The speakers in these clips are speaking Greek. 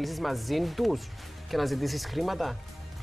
λύσεις μαζί τους και να ζητήσεις χρήματα;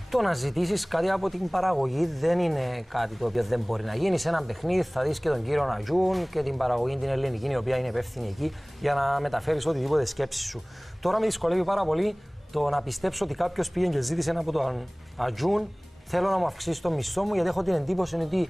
Το να ζητήσεις κάτι από την παραγωγή δεν είναι κάτι το οποίο δεν μπορεί να γίνει. Σε ένα παιχνίδι θα δεις και τον κύριο Νατζούν και την παραγωγή την ελληνική, η οποία είναι υπεύθυνη εκεί, για να μεταφέρεις οτιδήποτε σκέψη σου. Τώρα με δυσκολεύει πάρα πολύ το να πιστέψω ότι κάποιος πήγε και ζήτησε ένα από τον Ατζούν. Θέλω να μου αυξήσεις το μισθό μου, γιατί έχω την εντύπωση ότι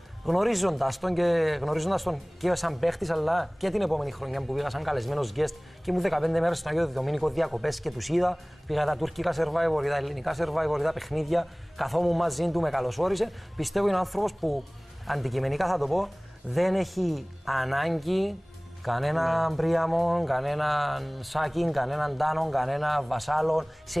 γνωρίζοντας τον και γνωρίζοντας τον και σαν παίχτης, αλλά και την επόμενη χρονιά που πήγα σαν καλεσμένος guest και μου 15 μέρες στον Αγίο Δομήνικο διακοπές και τους είδα. Πήγα τα τουρκικά survivor, τα ελληνικά survivor, τα παιχνίδια. Καθόμουν μαζί του, με καλωσόρισε. Πιστεύω είναι άνθρωπος που αντικειμενικά θα το πω, δεν έχει ανάγκη κανέναν ναι. κανέναν σάκιν, κανέναν τάνον, κανένα βασάλον σε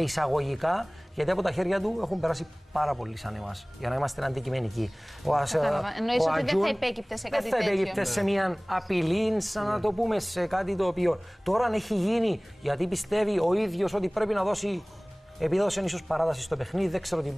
εισαγωγικά γιατί από τα χέρια του έχουν περάσει πάρα πολλοί σαν εμάς, για να είμαστε αντικειμενικοί. Ο, Εννοείς ότι δεν θα υπέκυπτε σε κάτι τέτοιο. Δεν θα υπέκυπτε σε μια απειλή, σαν να το πούμε, σε κάτι το οποίο τώρα αν έχει γίνει, γιατί πιστεύει ο ίδιος ότι πρέπει να δώσει. Επειδή έδωσε ίσως παράταση στο παιχνίδι, δεν ξέρω τι,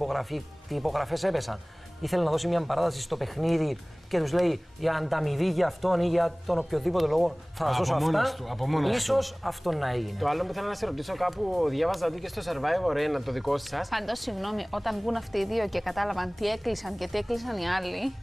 τι υπογραφές έπεσαν. Ήθελε να δώσει μια παράταση στο παιχνίδι και τους λέει για ανταμοιβή για αυτόν ή για τον οποιοδήποτε λόγο θα σα δώσω αυτά. Του, σω αυτό να έγινε. Το άλλο που θέλω να σε ρωτήσω, κάπου διάβαζα ότι και στο Survivor 1 το δικό σας. Πάντως, συγγνώμη, όταν βγουν αυτοί οι δύο και κατάλαβαν τι έκλεισαν και τι έκλεισαν οι άλλοι.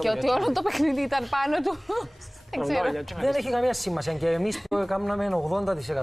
Και ότι όλο το παιχνίδι ήταν πάνω του. Δεν έχει καμία σημασία. Και εμείς που κάναμε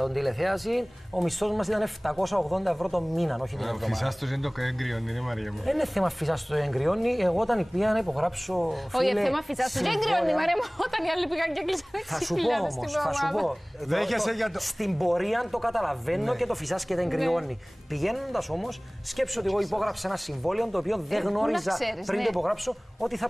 80% τηλεθέαση, ο μισθός μας ήταν 780 ευρώ το μήνα, όχι την εβδομάδα. Φυσά του δεν το εγκριώνει, είναι Μαρία μου. Δεν είναι θέμα φυσά του εγκριώνει. Εγώ όταν πήγα να υπογράψω. Όχι, θέμα φυσά του δεν εγκριώνει, Μαρία μου. Όταν οι άλλοι πήγαν και έκλεισαν Θα σου πω όμως, θα σου πω. Δέχεσαι για το. Στην πορεία το καταλαβαίνω ναι. και το φυσάς και δεν εγκριώνει. Ναι. Πηγαίνοντας όμως, σκέψω ότι εγώ υπόγραψα ένα συμβόλαιο το οποίο δεν ε, γνώριζα πριν το ναι. υπογράψω ότι θα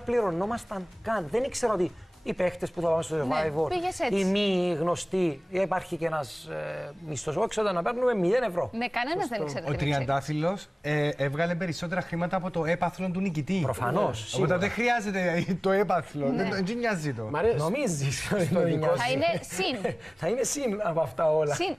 πληρωνόμασταν καν. Δεν ήξερα ότι οι παίχτες που θα πάμε στο ναι, survivor, ναι, οι μη γνωστοί, υπάρχει και ένας ε, μισθός. Εγώ ξέρω να παίρνουμε 0 ευρώ. Ναι, κανένας δεν ξέρει. Ο Τριαντάφυλλο ε, έβγαλε περισσότερα χρήματα από το έπαθλο του νικητή. Προφανώς. Ναι. Οπότε δεν χρειάζεται το έπαθλο. Ναι. Δεν νοιάζει το. Νομίζεις. Θα είναι συν. θα είναι συν από αυτά όλα. Συν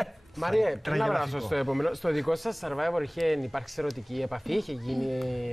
100. Μαρία, πριν να περάσω στο επόμενο. Στο δικό σας survivor είχε υπάρξει ερωτική επαφή, είχε γίνει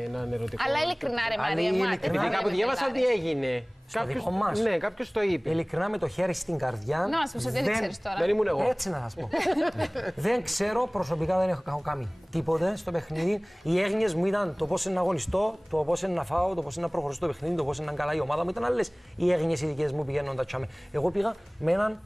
ένα ερωτικό. Αλλά ειλικρινά, ρε Μαρία, Επειδή κάπου διάβασα ότι έγινε. Κάποιο ναι, κάποιος το είπε. Ειλικρινά με το χέρι στην καρδιά. Να μα πει ότι δεν ξέρεις τώρα. Δεν ήμουν εγώ. Έτσι να σας πω. δεν ξέρω, προσωπικά δεν έχω κάνει τίποτε στο παιχνίδι. Οι έγνοιες μου ήταν το πώς είναι να αγωνιστώ, το πώς είναι να φάω, το πώς είναι να προχωρήσω το παιχνίδι, το πώς είναι να καλά η ομάδα μου. Ήταν άλλες οι έγνοιες οι δικές μου πηγαίνοντα τσάμε. Εγώ πήγα με έναν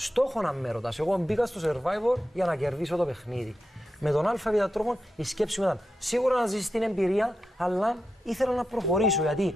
στόχο να με ρωτάς. Εγώ μπήκα στο Survivor για να κερδίσω το παιχνίδι. Με τον ΑΒ τρόπο η σκέψη μου ήταν σίγουρα να ζήσεις την εμπειρία, αλλά ήθελα να προχωρήσω. Γιατί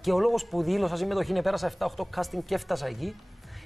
και ο λόγος που δήλωσα συμμετοχή είναι πέρασα 7-8 casting και έφτασα εκεί,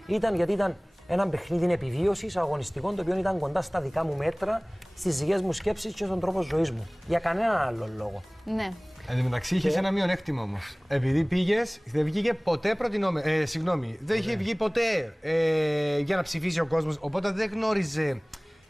ήταν γιατί ήταν ένα παιχνίδι επιβίωσης αγωνιστικών, το οποίο ήταν κοντά στα δικά μου μέτρα, στις δικές μου σκέψεις και στον τρόπο ζωής μου. Για κανέναν άλλο λόγο. Ναι. Εν τω μεταξύ είχες ένα μειονέκτημα όμως. Επειδή πήγες, δεν βγήκε ποτέ προτινόμενο. Ε, συγγνώμη, δεν είχε βγει ποτέ ε, για να ψηφίσει ο κόσμος. Οπότε δεν γνώριζε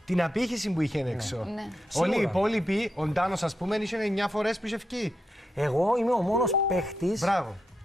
την απήχηση που είχε έξω. Ναι. ναι. Όλοι οι υπόλοιποι, ο Ντάνος, ας πούμε, είχε 9 φορέ που είχε βγει. Εγώ είμαι ο μόνος παίχτης.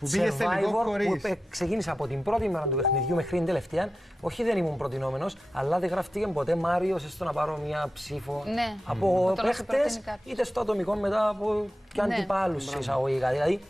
Μπράβο. Που πήγε Που ξεκίνησα από την πρώτη μέρα του παιχνιδιού μέχρι την τελευταία. Όχι, δεν ήμουν προτινόμενος, αλλά δεν γραφτήκε ποτέ Μάριος έστω να πάρω μια ψήφο ναι. από mm. παίχτες, είτε στο ατομικό μετά από και ναι. αντιπάλους εισαγωγικά. Δηλαδή,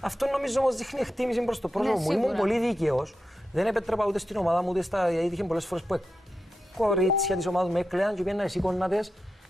αυτό νομίζω όμως δείχνει εκτίμηση προς το πρόσωπο ναι, μου. Ήμουν πολύ δίκαιος. Δεν επέτρεπα ούτε στην ομάδα μου ούτε στα. Γιατί είχε πολλές φορές που κορίτσια της ομάδας μου έκλαιαν και πήγαιναν εσύ κονάτε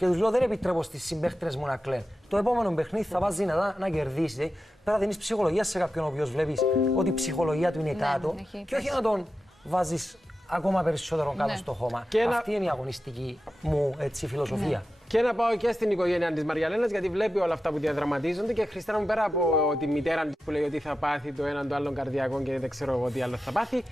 και τους λέω: Δεν επιτρέπω στις συμπαίχτε μου να κλαίνουν. Το επόμενο παιχνίδι θα βάζει δυνατά να κερδίσει. Πέρα δίνεις ψυχολογία σε κάποιον ο οποίος βλέπεις ότι η ψυχολογία του είναι ναι, κάτω. Ναι, και όχι να τον βάζεις ακόμα περισσότερο κάτω ναι. στο χώμα. Και Αυτή είναι η αγωνιστική μου έτσι, φιλοσοφία. Ναι. Και να πάω και στην οικογένεια της Μαριαλένας, γιατί βλέπει όλα αυτά που διαδραματίζονται και Χριστίνα μου πέρα από τη μητέρα της που λέει ότι θα πάθει το έναν το άλλον καρδιακό και δεν ξέρω εγώ τι άλλο θα πάθει.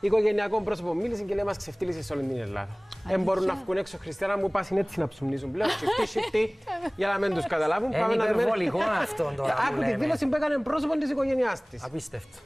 Οικογενειακό πρόσωπο μίλησε και λέει μας ξεφτύλισε σε όλη την Ελλάδα. Δεν μπορούν να βγουν έξω Χριστίνα μου, πας έτσι να ψουμνίζουν πλέον. Σιφτή, σιφτή, για να μην τους καταλάβουν. Πάμε να δούμε. αυτό τώρα. Άκου τη δήλωση που έκανε πρόσωπο της οικογένειάς της. Απίστευτο.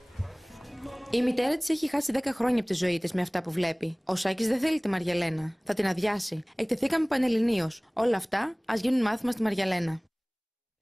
Η μητέρα της έχει χάσει 10 χρόνια από τη ζωή της με αυτά που βλέπει. Ο Σάκης δεν θέλει τη Μαριαλένα. Θα την αδειάσει. Εκτεθήκαμε πανελληνίως. Όλα αυτά ας γίνουν μάθημα στη Μαριαλένα.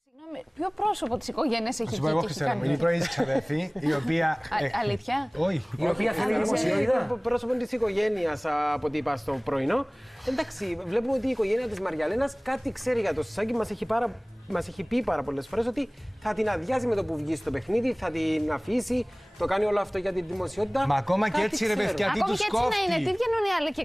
Συγγνώμη, ποιο πρόσωπο της οικογένειας έχει βγει. Εγώ Χριστιανό. Είναι η πρώην ξαδέρφη, η οποία. αλήθεια; Όχι. Η οποία θέλει δημοσιότητα. Πρόσωπο της οικογένειας, από ό,τι είπα στο πρωινό. Εντάξει, βλέπουμε ότι η οικογένεια της Μαριαλένας κάτι ξέρει για το Σάκη. Μας έχει πάρα μας έχει πει πάρα πολλές φορές ότι θα την αδειάζει με το που βγει στο παιχνίδι, θα την αφήσει, το κάνει όλο αυτό για την δημοσιότητα. Μα ακόμα και έτσι, ρε παιδιά, τι Ακόμη τους και έτσι κόφτει. να είναι, τι βγαίνουν οι άλλοι και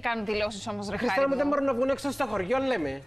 κάνουν δηλώσεις όμως, ρε Χριστάρα χάρη μου δεν μου. μπορούν να βγουν έξω στο χωριό, λέμε.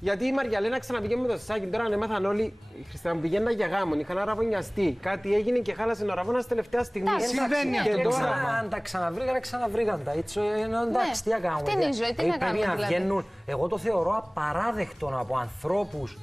Γιατί η Μαριαλένα ξαναπήγε με το σάκι, τώρα ανέμαθαν όλοι. Η Χριστάρα μου πηγαίναν για γάμον, είχαν αραβωνιαστεί. Κάτι έγινε και χάλασε ο αραβόνα τελευταία στιγμή. Εντάξει, Συμβαίνει ναι. αυτό. Και Και τώρα- ξανα, αν τα ξαναβρήκαν, ξαναβρήκαν τα. Έτσι, ενώ εντάξει, τι να κάνουμε. αυτή είναι η ζωή, τι Ε, να πρέπει κάνουμε, δηλαδή. βγαίνουν. Εγώ το θεωρώ απαράδεκτο από ανθρώπους.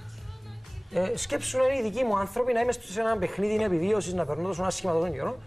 Ε, σκέψου να είναι οι δικοί μου άνθρωποι να είμαι σε ένα παιχνίδι επιβίωση, να περνώ τόσο άσχημα τόσο καιρό